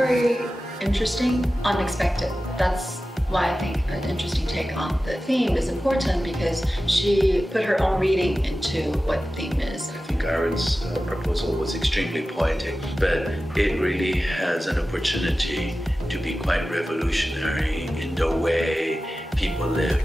very interesting, unexpected. That's why I think an interesting take on the theme is important because she put her own reading into what the theme is. I think Aaron's uh, proposal was extremely poetic, but it really has an opportunity to be quite revolutionary in the way people live.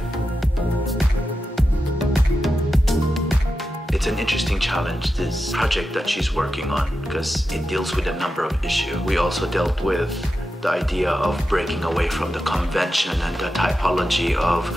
It's an interesting challenge, this project that she's working on, because it deals with a number of issues. We also dealt with the idea of breaking away from the convention and the typology of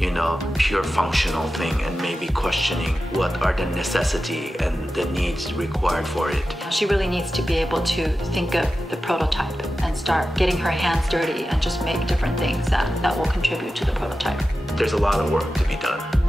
you know, pure functional thing and maybe questioning what are the necessity and the needs required for it. She really needs to be able to think of the prototype and start getting her hands dirty and just make different things that, that will contribute to the prototype. There's a lot of work to be done.